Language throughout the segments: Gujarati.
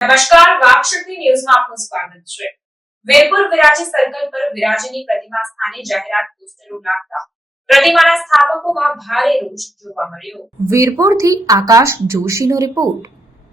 નમસ્કાર વાકશક્તિ ન્યૂઝમાં આપનું સ્વાગત છે. વેરપુર વિરાજી સર્કલ પર વિરાજીની પ્રતિમા સ્થાને જાહેરાત પોસ્ટરો લાગતા પ્રતિમાના સ્થાપકોમાં ભારે રોષ જોવા મળ્યો. વીરપુરથી આકાશ જોશીનો રિપોર્ટ.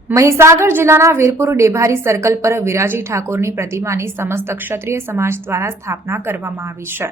મહીસાગર જિલ્લાના વીરપુર ડેભારી સર્કલ પર વિરાજી ઠાકોરની પ્રતિમાની સમસ્ત ક્ષત્રિય સમાજ દ્વારા સ્થાપના કરવામાં આવી છે.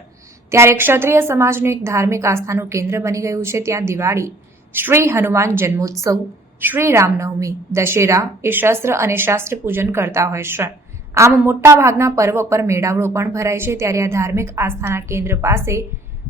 ત્યારે ક્ષત્રિય સમાજનું એક ધાર્મિક આસ્થાનું કેન્દ્ર બની ગયું છે ત્યાં દિવાળી, શ્રી હનુમાન જન્મોત્સવ શ્રી રામનવમી દશેરા એ શસ્ત્ર અને શાસ્ત્ર પૂજન કરતા હોય છે. આમ મોટા ભાગના પર્વ પર મેળાવડો પણ ભરાય છે. ત્યારે આ ધાર્મિક આસ્થાના કેન્દ્ર પાસે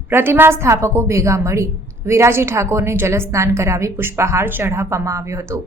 પ્રતિમા સ્થાપકો ભેગા મળી વિરાજી ઠાકોરને જલસ્નાન કરાવી પુષ્પહાર ચઢાવવામાં આવ્યો હતો.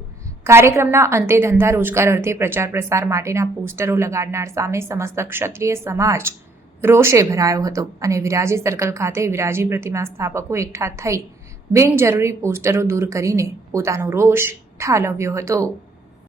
કાર્યક્રમના અંતે ધંધા રોજગાર અર્થે પ્રચાર પ્રસાર માટેના પોસ્ટરો લગાડનાર સામે સમસ્ત ક્ષત્રિય સમાજ રોષે ભરાયો હતો અને વિરાજી સર્કલ ખાતે વિરાજી પ્રતિમા સ્થાપકો એકઠા થઈ બિનજરૂરી પોસ્ટરો દૂર કરીને પોતાનો રોષ ઠાલવ્યો હતો.